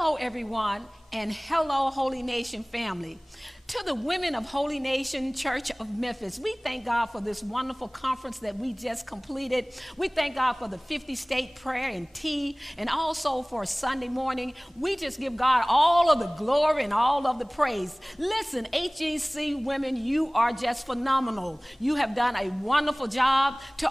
Hello, everyone, and hello, Holy Nation family. To the women of Holy Nation Church of Memphis, we thank God for this wonderful conference that we just completed. We thank God for the 50 state prayer and tea, and also for Sunday morning. We just give God all of the glory and all of the praise. Listen, HNC women, you are just phenomenal. You have done a wonderful job. To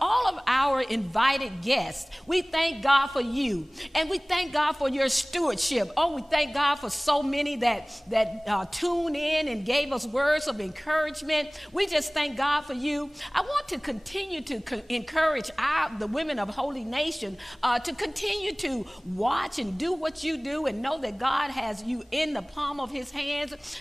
all of our invited guests, we thank God for you, and we thank God for your stewardship. Oh, we thank God for so many that that uh, tune in and gave us words of encouragement. We just thank God for you. I want to continue to co- encourage our, the women of Holy Nation uh, to continue to watch and do what you do and know that God has you in the palm of his hands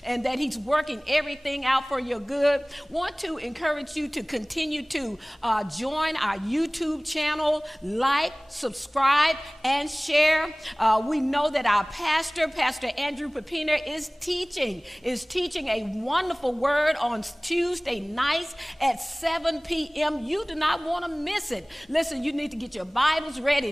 and that he's working everything out for your good. Want to encourage you to continue to uh, join our YouTube channel, like, subscribe, and share. Uh, we know that our pastor, Pastor Andrew Pepina, is teaching, is teaching a wonderful word on Tuesday nights at 7 p.m. You do not want to miss it. Listen, you need to get your Bibles ready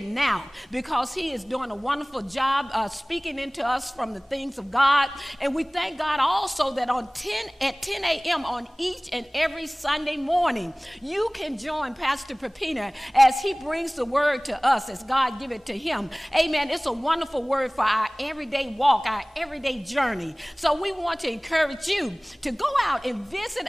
now because he is doing a wonderful job uh, speaking into us from the things of God. And we thank God also that on 10 at 10 a.m. on each and every Sunday morning, you can join Pastor Pepina as he brings the word to us as God give it to him. Amen. It's a wonderful word for our everyday walk, our everyday journey. So we want to encourage you you to go out and visit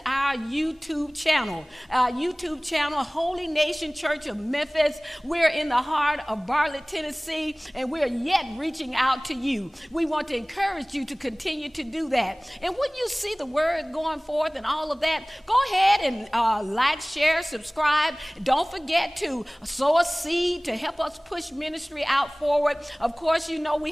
our YouTube channel. Our YouTube channel, Holy Nation Church of Memphis. We're in the heart of Bartlett, Tennessee, and we're yet reaching out to you. We want to encourage you to continue to do that. And when you see the word going forth and all of that, go ahead and uh, like, share, subscribe. Don't forget to sow a seed to help us push ministry out forward. Of course, you know we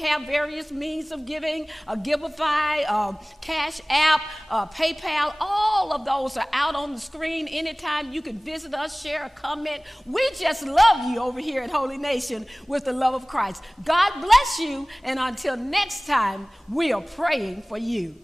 have various means of giving, a Givelify, a Cash App, uh, PayPal, all of those are out on the screen. Anytime you can visit us, share a comment. We just love you over here at Holy Nation with the love of Christ. God bless you, and until next time, we are praying for you.